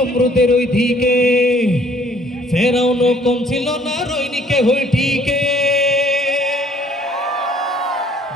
নমরুদের ওই দিকে ফেরাউন কম ছিল না রইনিকে হই ঠিকে।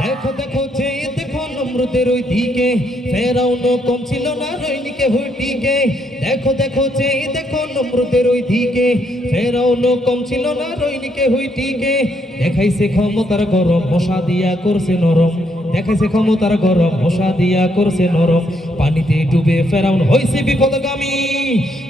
দেখো দেখো, যে দেখো নমরুদের ওই দিকে। ফেরাউন কম ছিল না রইনিকে হই ঠিকে। দেখো দেখো, যে দেখো নমরুদের ওই দিকে। ফেরাউন কম ছিল না রইনিকে হই ঠিকে। দেখাইছে ক্ষমতার গরম, মশা দিয়া করছে নরম। দেখাইছে ক্ষমতার গরম, মশা দিয়া করছে নরম। পানিতে ডুবে ফেরাউন হইছে বিপদগামী।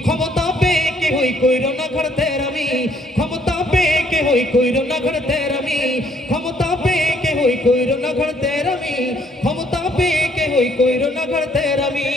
ক্ষমতা পেয়ে কে হই কইর না ঘরতে আমি? ক্ষমতা পেয়ে কে হই কইর না ঘরতে আমি? ক্ষমতা পেয়ে কে হই কইর না ঘরতে আমি? ক্ষমতা পেয়ে কে হই কইর না ঘরতে আমি?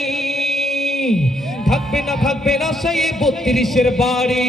থাকবে না থাকবে না সেই বত্রিশের বাড়ি।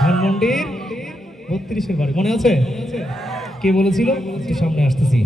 ধানমন্ডির বত্রিশের বাড়ি, মনে আছে? কে বলেছিল? একটু সামনে আসতেছি।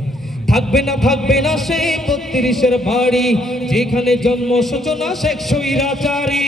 থাকবে না থাকবে না সেই বত্রিশের বাড়ি, যেখানে জন্ম সূচনা শেখ সৈরাচারী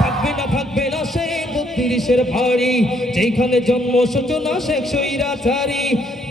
থাকবে না থাকবে না সেই বত্রিশের বাড়ি, যেখানে জন্ম সূচনা শেখ সৈরাচারী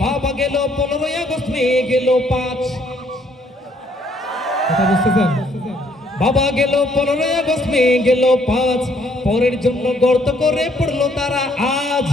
বাবা গেল পনেরোই আগস্ট, মেয়ে গেল পাঁচ। কথা বুঝতেছেন? বাবা গেল পনেরোই আগস্ট, মেয়ে গেল পাঁচ। পরের জন্য গর্ত করে পড়ল তারা আজ।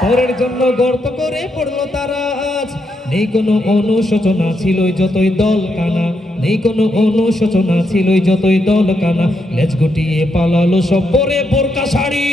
পরের জন্য গর্ত করে পড়ল তারা আজ। নেই কোনো অনুশোচনা ছিল যতই দল কানা। নেই কোনো অনুশোচনা ছিল যতই দল কানা। লেজ গুটিয়ে পালালো সব পরে বোরকা শাড়ি।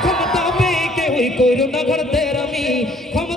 ক্ষমতা পেয়ে কেউ কইরো না ঘরতে আমি। ক্ষমতা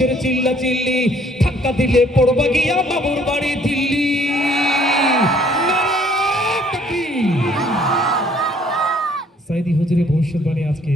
কিসের চিল্লা চিল্লি, ধাক্কা দিলে পড়বা গিয়া বাবুর বাড়ি দিল্লি। সাইদি ভবিষ্যৎবাণী আজকে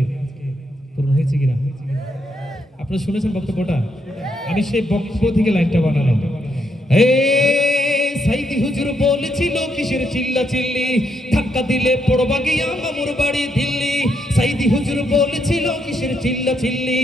হুজুর কিসের চিল্লা চিল্লি দিলে পড়বা গিয়া সাইদি হুজুর বলেছিল কিসের চিল্লা চিল্লি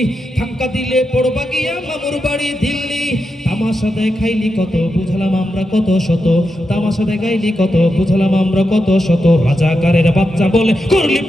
ধাক্কা দিলে পড়বা গিয়া মামুর বাড়ি দিল্লি তামাশা দেখাইলি কত, বুঝলাম আমরা কত শত। তামাশা দেখাইলি কত, বুঝলাম আমরা কত শত। রাজাকারের বাচ্চা বলে করলি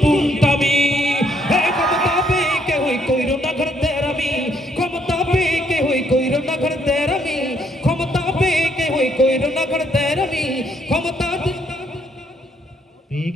পেয়ে কইরো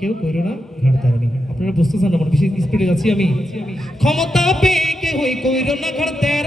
কেউ কইরো না ঘরতে আমি। আপনারা বুঝতেছেন আমার বেশি স্পিডে যাচ্ছি আমি। ক্ষমতা পেয়ে কে হই কইরো না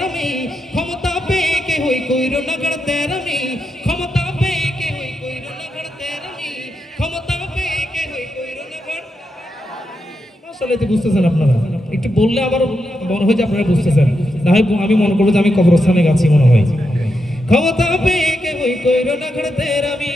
আমি ক্ষমতা পেয়ে কে হই কইরো না আমি ক্ষমতা পেয়ে কে হই কইরো না আমি ক্ষমতা পেয়ে কে হই কইরো না ঘর আসলে এতে বুঝতেছেন আপনারা? একটু বললে আবার মনে হয় যে আপনারা বুঝতেছেন। হয় আমি মনে করব যে আমি কবরস্থানে গেছি মনে হয়। ক্ষমতা পেয়ে কে হই কইরো না ঘরতে আমি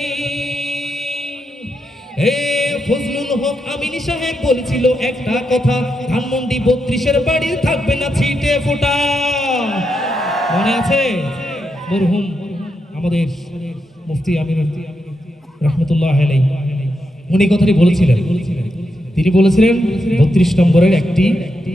এ ফজলুল আমিনী সাহেব বলেছিল, একটা কথা, ধানমন্ডি বত্রিশের বাড়ি থাকবে না ছিটে ফোটা। মনে আছে? মরহুম, আমাদের মুফতি আমির রহমতুল্লাহ উনি কথাটি বলেছিলেন। তিনি বলেছিলেন, বত্রিশ নম্বরের একটি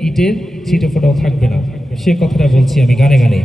ইটের ছিটে ফোটাও থাকবে না। সে কথাটা বলছি আমি গানে গানে।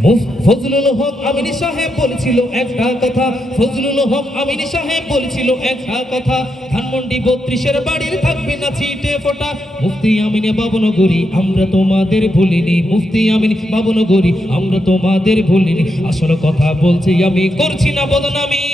ফজলুল হক আমিনী সাহেব বলেছিল একটা কথা, ফজলুল হক আমিনী সাহেব বলেছিল একটা কথা, ধানমন্ডি বত্রিশের বাড়ির থাকবে না ছিটে ফোটা। মুফতি আমিনে বাবনগরী, আমরা তোমাদের ভুলিনি। মুফতি আমিনী বাবনগরী, আমরা তোমাদের ভুলিনি। আসল কথা বলছি আমি, করছি না বদনামি।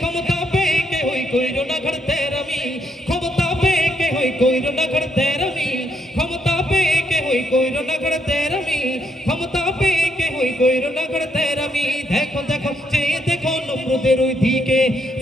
ক্ষমতা পেয়ে কে হই কইরো না ঘরতে আমি ক্ষমতা পেয়ে কে হই কইরো না ঘরতে আমি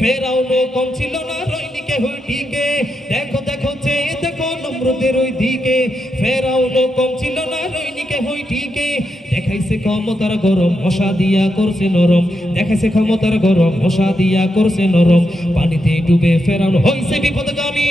ফেরাউনো কম ছিল না রইনিকে হই ঠিকে। দেখো দেখো যে দেখো নমরুদের ওই দিকে। ফেরাউনো কম ছিল না রইনিকে হই ঠিকে। দেখাইছে ক্ষমতার গরম, মশা দিয়া করছে নরম। দেখাইছে ক্ষমতার গরম, মশা দিয়া করছে নরম। পানিতে ডুবে ফেরাউন হইছে বিপদগামী।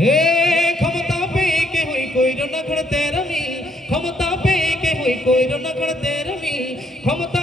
হে, ক্ষমতা পেয়ে কে হই কইর না ঘরতে আমি ক্ষমতা পেয়ে কে হই কইর না ঘরতে আমি ক্ষমতা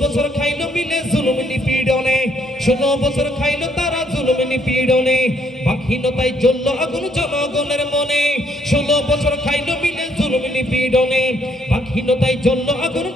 বছর খাইলো মিলে জুলুম নিপীড়নে। ষোলো বছর খাইলো তারা জুলুম নিপীড়নে। বাঘহীনতায় জ্বলল আগুন জনগণের মনে। ষোলো বছর খাইলো মিলে জুলুম নিপীড়নে। বাঘহীনতায় জ্বলল আগুন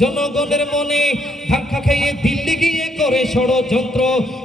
জনগণের মনে। ধাক্কা খাইয়ে দিল্লি গিয়ে করে ষড়যন্ত্র।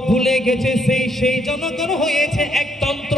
ভুলে গেছে সেই সেই জনগণ হয়েছে একতন্ত্র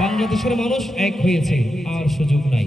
বাংলাদেশের মানুষ এক হয়েছে আর সুযোগ নাই।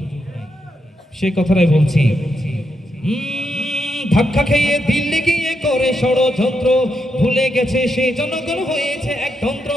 সে কথাটাই বলছি। উম, ধাক্কা খেয়ে দিল্লি গিয়ে করে ষড়যন্ত্র। ভুলে গেছে সে জনগণ হয়েছে এক তন্ত্র।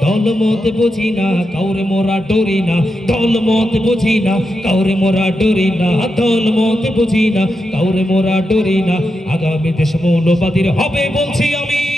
দলমত বুঝি না, কাউরে মোরা ডরি না। দলমত বুঝি না, কাউরে মোরা ডরি না। দলমত বুঝি না, কাউরে মোরা ডরি না। আগামী দেশ মৌলবাদীর হবে বলছি আমি।